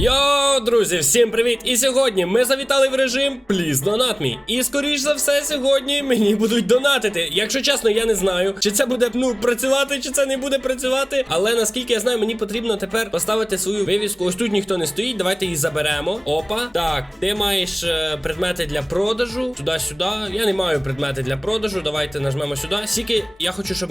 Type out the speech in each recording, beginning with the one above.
Йоу, друзі, всім привіт! І сьогодні ми завітали в режим Please Donate Me. І скоріш за все, сьогодні мені будуть донатити. Якщо чесно, я не знаю, чи це буде ну працювати, чи це не буде працювати. Але наскільки я знаю, мені потрібно тепер поставити свою вивіску. Ось тут ніхто не стоїть. Давайте її заберемо. Опа. Так, ти маєш е, предмети для продажу. Туди-сюди. Я не маю предмети для продажу. Давайте нажмемо сюди. Сіки, я хочу, щоб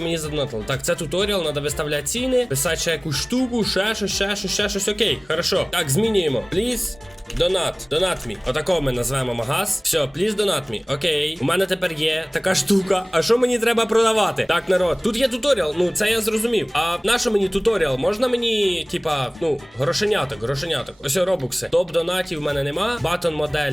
мені задонатили. Так, це туторіал, треба виставляти ціни, писати ще якусь штуку, ще щось, ще щось, ще щось. Окей, хорошо. Так, змінюємо. Please Донат, донат мі. Отакого ми назвемо магаз. Все, пліз донат мі. Окей. У мене тепер є така штука. А що мені треба продавати? Так, народ, тут є туторіал. Ну, це я зрозумів. А на що мені туторіал? Можна мені, типа, ну, грошеняток, грошеняток. Ось робукси. Топ донатів в мене нема. Батон модель.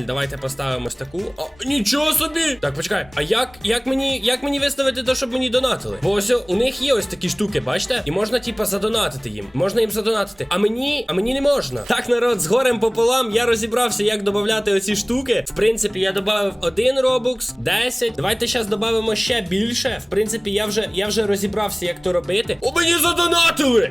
Давайте поставимо ось таку. О, нічого собі! Так, почекай. А як, як мені, як мені виставити то, щоб мені донатили? Бо ось у них є ось такі штуки, бачите? І можна, типа, задонатити їм. Можна їм задонатити. А мені, а мені не можна. Так, народ, з горем пополам. Я розібрався, як додати оці штуки. В принципі, я додав один робукс, 10. Давайте зараз додамо ще більше. В принципі, я вже я вже розібрався, як то робити. О, мені задонатили!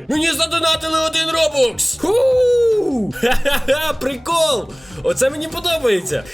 Мені задонатили один робукс! Ху! Ха-ха-ха, прикол! Оце мені подобається.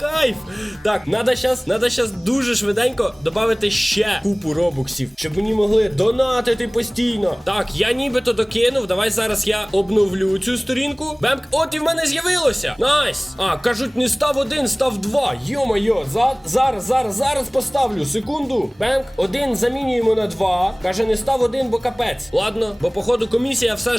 Кайф! Так, надо щас, надо щас дуже швиденько додати ще купу робуксів, щоб мені могли донатити постійно. Так, я нібито докинув. Давай зараз я обновлю цю сторінку. Бемк, от і в мене з'явилося. Найс! А, кажуть, не став один, став два. Йо-моє, за, зараз, зараз, зараз поставлю. Секунду. Бемк, один замінюємо на два. Каже, не став один, бо капець. Ладно, бо походу комісія все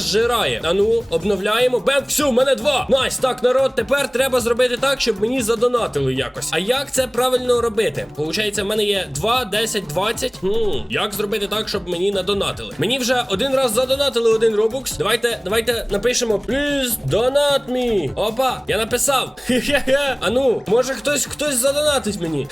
зжирає. А ну, обновляємо. Бемк, все, в мене два. Найс, так, народ, тепер треба зробити так, щоб мені задонатили якось. А як це правильно робити? Получається, в мене є 2, 10, 20. Хм, як зробити так, щоб мені надонатили? Мені вже один раз задонатили один робукс. Давайте, давайте напишемо Please donate me. Опа, я написав. Хе-хе-хе. А ну, може хтось хтось задонатить мені.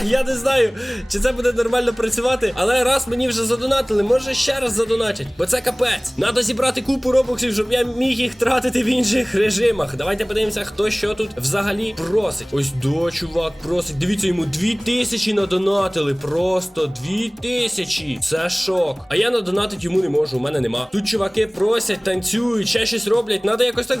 Я не знаю, чи це буде нормально працювати. Але раз мені вже задонатили, може ще раз задонатять. Бо це капець. Надо зібрати купу робоксів, щоб я міг їх тратити в інших режимах. Давайте подивимося, хто що тут взагалі просить. Ось до чувак просить. Дивіться, йому дві тисячі надонатили. Просто дві тисячі. Це шок. А я надонатити йому не можу, у мене нема. Тут чуваки просять, танцюють, ще щось роблять. Надо якось так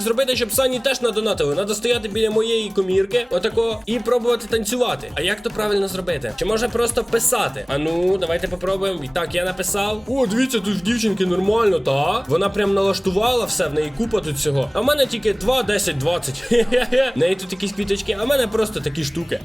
зробити, щоб сані теж надонатили. Надо стояти біля моєї комірки, отако, і пробувати танцювати. А як то правильно зробити? Чи може просто писати? А ну, давайте попробуємо. Так, я написав. О, дивіться, тут дівчинки нормально, та? Вона прям налаштувала все, в неї купа тут всього. А в мене тільки 2, 10, 20. Хе-хе-хе. В неї тут якісь квіточки, а в мене просто такі штуки.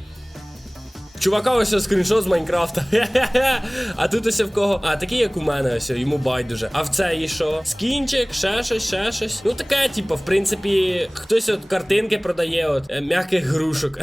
Чувака, ось скріншот з Майнкрафта. А тут ось в кого. А, такий, як у мене, ось, йому байдуже. А в це і що? Скінчик, ще щось, ще щось. Ну таке, типу, в принципі, хтось от картинки продає, от е, м'яких грушок.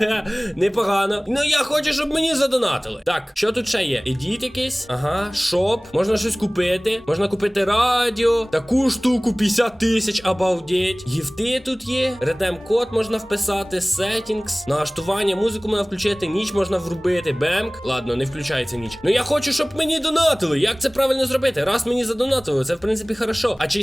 Непогано. Ну я хочу, щоб мені задонатили. Так, що тут ще є? Ідіть якийсь. Ага, шоп. Можна щось купити. Можна купити радіо. Таку штуку 50 тисяч, обалдеть. Гіфти тут є. Редем код можна вписати. Settings. Налаштування, музику можна включити. Ніч можна врубити. Бемк. Ладно, не включається ніч. Ну я хочу, щоб мені донатили. Як це правильно зробити? Раз мені задонатили, це в принципі хорошо. А чи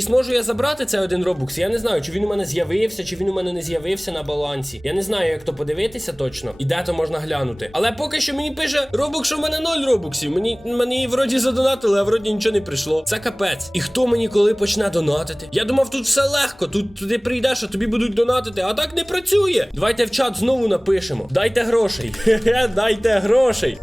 зможу я забрати цей один робукс? Я не знаю, чи він у мене з'явився, чи він у мене не з'явився на балансі. Я не знаю, як то подивитися точно. І де то можна глянути. Але поки що мені пише робукс, що в мене 0 робуксів. Мені мені вроді задонатили, а вроді нічого не прийшло. Це капець. І хто мені коли почне донатити? Я думав, тут все легко. Тут туди прийдеш, а тобі будуть донатити. А так не працює. Давайте в чат знову напишемо. Дайте грошей. Дайте грошей.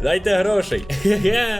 Дайте грошей.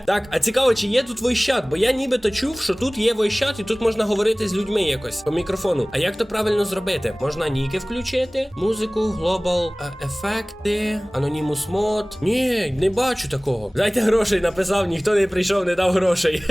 Так, а цікаво, чи є тут войщат? Бо я нібито чув, що тут є войщат, і тут можна говорити з людьми якось по мікрофону. А як то правильно зробити? Можна ніки включити, музику, глобал е, ефекти, анонімус мод. Ні, не бачу такого. Дайте грошей, написав, ніхто не прийшов, не дав грошей.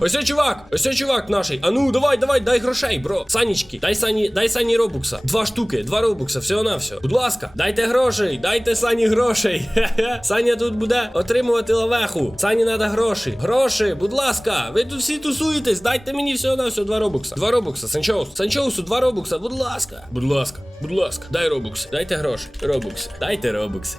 Ось о, чувак, ось о, чувак наший. А ну, давай, давай, дай грошей, бро. Санічки, дай сані, дай сані робукса. Два штуки, два робукса, всього на все. Будь ласка, дайте грошей, дайте сані грошей. Хе-хе. Саня тут буде отримувати лавеху. Сані треба гроші. Гроші, будь ласка, ви тут всі тусуєтесь. Дайте мені всього на все два робукса. Два робукса, Санчоус. Санчоусу, два робукса, будь ласка. Будь ласка, будь ласка, дай робукси. Дайте гроші. Робукси. Дайте робукси.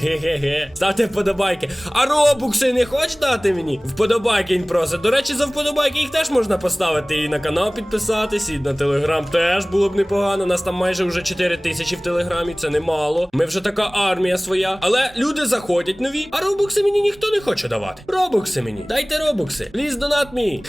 Хе-хе-хе. Ставте вподобайки. А робукси не хочеш дати мені? Вподобайки він просить. До речі, за вподобайки їх теж можна поставити. І на канал підписатись, і на телеграм теж було б непогано. Нас там майже вже 4 тисячі в телеграмі, це немало. Ми вже така армія своя. Але люди заходять. Приходять нові, а робокси мені ніхто не хоче давати. Робокси мені. Дайте робокси. Please donate me.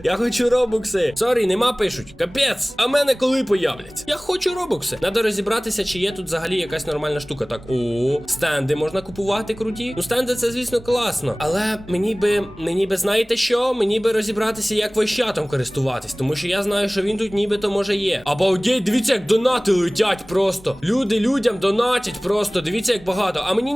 Я хочу робокси. Сорі, нема пишуть. Капець. А мене коли появляться? Я хочу робокси. Надо розібратися, чи є тут взагалі якась нормальна штука. Так, о, стенди можна купувати круті. Ну, стенди це, звісно, класно. Але мені би, мені би, знаєте що? Мені би розібратися, як войщатом користуватись. Тому що я знаю, що він тут нібито може є. Обалдеть, дивіться, як донати летять просто. Люди людям донатять просто. Дивіться, як багато. А мені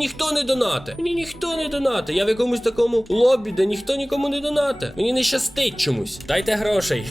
ніхто не донате. Мені ніхто не донате. Я в якомусь такому лобі, де ніхто нікому не донате. Мені не щастить чомусь. Дайте грошей.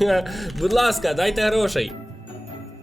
Будь ласка, дайте грошей.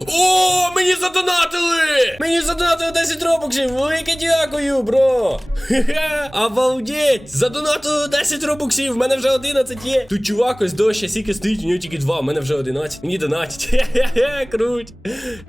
О, мені задонатили! Мені задонатили 10 робоксів! Велике дякую, бро! Обалдеть! Задонатили 10 робоксів! В мене вже 11 є! Тут чувак ось дощ, сіки стоїть, у нього тільки 2, в мене вже 11. Мені донатять. Хе-хе-хе, круть!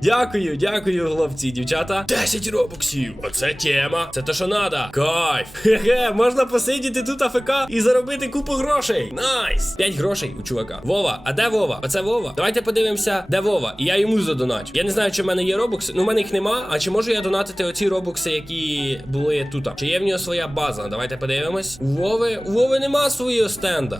Дякую, дякую, хлопці дівчата. 10 робоксів! Оце тема! Це те, що надо! Кайф! Хе-хе, можна посидіти тут АФК і заробити купу грошей! Найс! 5 грошей у чувака. Вова, а де Вова? Оце Вова. Давайте подивимося, де Вова. І я йому задоначу. Я не знаю, чи в мене є робокси. Ну, в мене їх нема. А чи можу я донатити оці робокси, які були тут? Чи є в нього своя база? Давайте подивимось. У Вови, Вови нема свого стенда.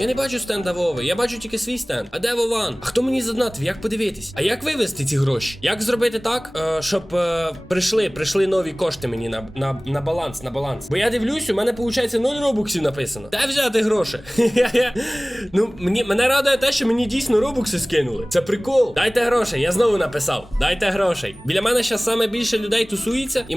Я не бачу стенда Вови. Я бачу тільки свій стенд. А де Вован? А хто мені задонатив? Як подивитись? А як вивести ці гроші? Як зробити так, е, щоб е, прийшли, прийшли нові кошти мені на, на, на баланс, на баланс? Бо я дивлюсь, у мене виходить 0 робоксів написано. Де взяти гроші? ну, мені мене радує те, що мені дійсно робокси скинули. Це прикол. Дайте гроші, я знову написав. Дайте грошей. Біля мене зараз саме більше людей тусується, і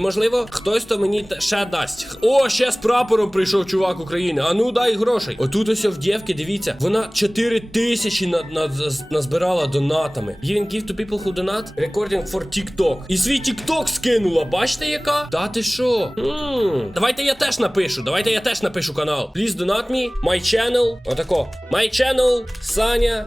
можливо хтось то мені ще дасть. О, ще з прапором прийшов чувак України. А ну дай грошей. Отут ось в дівки, дивіться, вона 4 тисячі на, на, назбирала донатами. Giving gift to people who donate, recording for TikTok. І свій TikTok скинула. Бачите, яка? Та ти що? М, Давайте я теж напишу. Давайте я теж напишу канал. Please donate me, my channel. Отако. My channel, Саня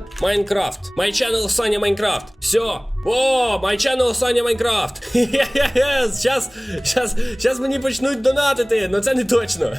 Майнкрафт. My channel, Саня Майнкрафт. Все. О, my channel, Саня Майнкрафт. Щас, щас, щас мені почнуть донатити, но це не точно.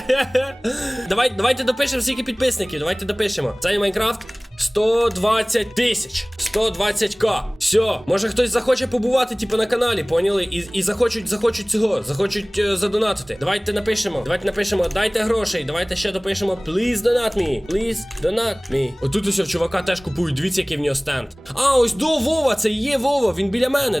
Давай, давайте допишемо скільки підписників. Давайте допишемо. Саня Майнкрафт. 120 тисяч. 120к. Все, може хтось захоче побувати, типу, на каналі, поняли? І, і захочуть, захочуть цього, захочуть е, задонатити. Давайте напишемо. Давайте напишемо, дайте грошей. Давайте ще допишемо. Please donate me. Please donate me. Отут ось чувака теж купують. Дивіться, який в нього стенд. А, ось до Вова, це є Вова. Він біля мене.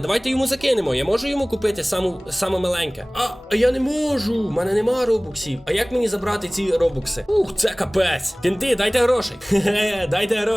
Давайте йому закинемо. Я можу йому купити саму, саме маленьке. А, а я не можу. У мене нема робоксів. А як мені забрати ці робокси? Ух, це капець. Кінти, дайте грошей. Хе-хе, дайте грошей.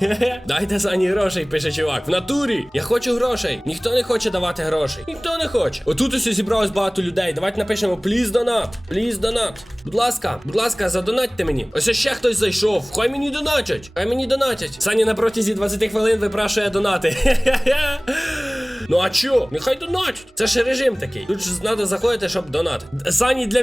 Хе-хе. Дайте Сані грошей, пише чувак. В натурі. Я хочу грошей. Ніхто не хоче давати грошей. Ніхто не хоче. Отут усі зібралось багато людей. Давайте напишемо please donate. Please donate. Будь ласка, будь ласка, задонатьте мені. Ось ще хтось зайшов. Хай мені донатять. Хай мені донатять. Саня на протязі 20 хвилин випрашує донати. Ну а чо? Нехай донатять. Це ж режим такий. Тут ж треба заходити, щоб донати. Сані для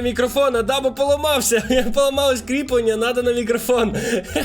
мікрофона, да, бо поламався. Поламалось кріплення, надо на мікрофон.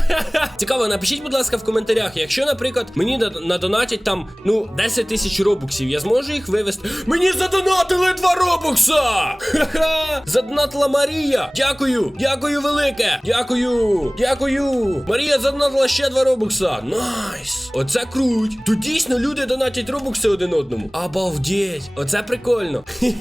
Цікаво, напишіть, будь ласка, в коментарях, якщо, наприклад, мені надонатять там, ну, 10 тисяч робоксів, я зможу їх вивести. Мені задонатили два робокса! Ха-ха! Задонатила Марія! Дякую! Дякую велике! Дякую! Дякую! Марія задонатила ще два робокса! Найс! Оце круть! Тут дійсно люди донатять робокси один одному. Обалдеть! Оце прикольно!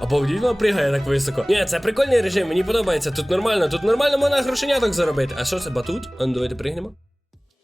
Обалдіть пригає так високо. Ні, це прикольний режим, мені подобається. Тут нормально, тут нормально можна грошеняток заробити. А що це батут? А ну давайте пригнемо.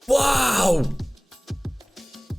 Вау!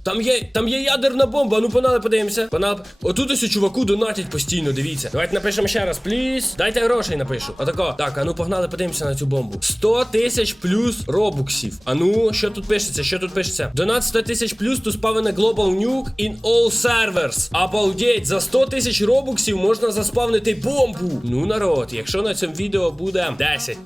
Там є, там є ядерна бомба, ну панали подивимося. Панал, отут ось чуваку донатять постійно, дивіться. Давайте напишемо ще раз, пліс. Дайте грошей напишу. Отако. Так, а ну погнали, подивимося на цю бомбу. 100 тисяч плюс робуксів. А ну, що тут пишеться? Що тут пишеться? Донат 100 тисяч плюс spawn a global nuke in all servers. Обалдеть, за 100 тисяч робуксів можна заспавнити бомбу. Ну, народ, якщо на цьому відео буде 10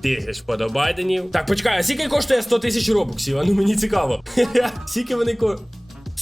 тисяч подобайденів. Так, почекай, а скільки коштує 100 тисяч робуксів? А ну мені цікаво. Скільки вони ко.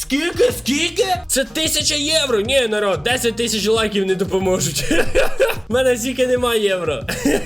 Скільки? Скільки? Це тисяча євро. Ні, народ, 10 тисяч лайків не допоможуть. У мене стільки немає євро.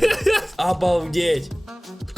Обалдеть.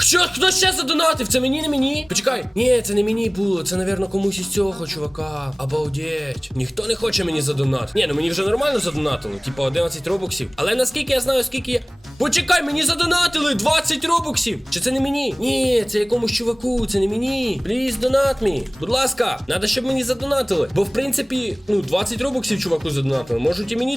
Що, хто ще задонатив? Це мені, не мені? Почекай. Ні, це не мені було, це, напевно, комусь із цього чувака. Обалдеть. Ніхто не хоче мені задонатити. Ні, ну мені вже нормально задонатили, типу 11 робоксів. Але наскільки я знаю, скільки я. Почекай, мені задонатили 20 робоксів. Чи це не мені? Ні, це якомусь чуваку, це не мені. Пліз, донат мені. Будь ласка, треба, щоб мені задонатили. Бо в принципі, ну, 20 робоксів чуваку задонатили. Можуть і мені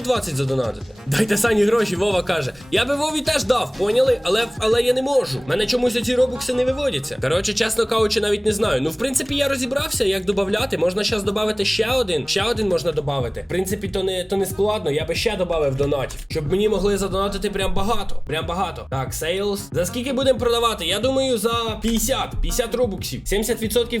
20 задонатити. Дайте Сані гроші, Вова каже. Я би Вові теж дав, поняли? Але, але я не можу. Мене чомусь оці робокси не виводяться. Коротше, чесно кажучи, навіть не знаю. Ну, в принципі, я розібрався, як додати. Можна зараз додати ще один. Ще один можна додати. В принципі, то не, то не складно. Я би ще додав донатів. Щоб мені могли задонатити прям багато. Прям багато. Так, сейлс. За скільки будемо продавати? Я думаю, за 50. 50 робоксів. 70%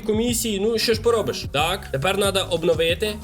комісії. Ну, що ж поробиш? Так, тепер треба обновити.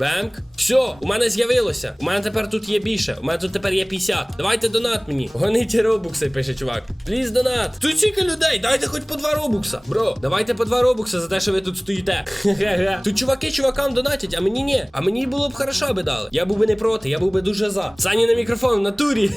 Бенк. Все, у мене з'явилося. У мене тепер тут є більше. У мене тут тепер є 50. Давайте донат мені. Гоніть робукси, пише чувак. Пліз донат. Тут стільки людей, дайте хоч по два робукса. Бро, давайте по два робукса за те, що ви тут стоїте. Хе-хе. Тут чуваки чувакам донатять, а мені ні. А мені було б хорошо би дали. Я був би не проти, я був би дуже за. Сані на мікрофон в натурі.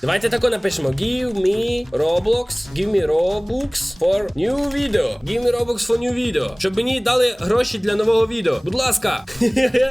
Давайте тако напишемо. Give me Roblox. Give me Robux for new video. Give me Robux for new video. Щоб мені дали гроші для нового відео. Будь ласка.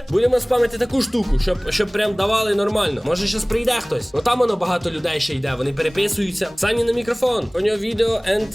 Будемо спамити таку штуку, щоб, щоб прям давали нормально. Може, щось прийде хтось. Ну там воно багато людей ще йде, вони переписуються. Сані на мікрофон. У нього відео and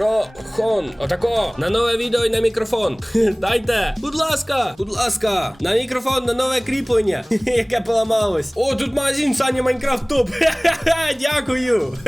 мікрофон. Отако. На нове відео і на мікрофон. Дайте. Будь ласка, будь ласка. На мікрофон, на нове кріплення, яке поламалось. О, тут магазин Саня Майнкрафт топ. Дякую.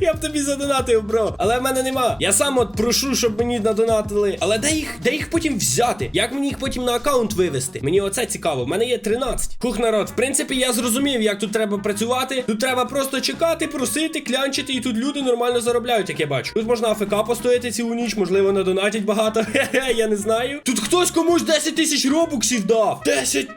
Я б тобі задонатив, бро. Але в мене нема. Я сам от прошу, щоб мені надонатили. Але де їх, де їх потім взяти? Як мені їх потім на аккаунт вивести? Мені оце цікаво. В мене є 13. Хух, народ. В принципі, я зрозумів, як тут треба працювати. Тут треба просто чекати, просити, клянчити, і тут люди нормально заробляють, як я бачу. Тут можна АФК постояти цілу ніч, можливо, надонатять багато. Хе-хе, я не знаю. Тут хтось комусь 10 тисяч робуксів дав. 10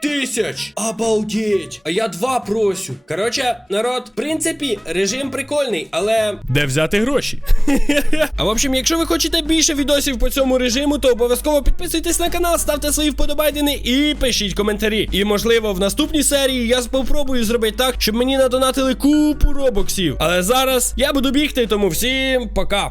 тисяч! Обалдеть! А я два просю. Коротше, народ, в принципі, режим прикольний, але. Де взяти гроші? а в общем, якщо ви хочете більше відосів по цьому режиму, то обов'язково підписуйтесь на канал, ставте свої вподобайдени і пишіть коментарі. І можливо, в наступній серії я спробую зробити так, щоб мені надонатили купу робоксів. Але зараз я буду бігти, тому всім пока.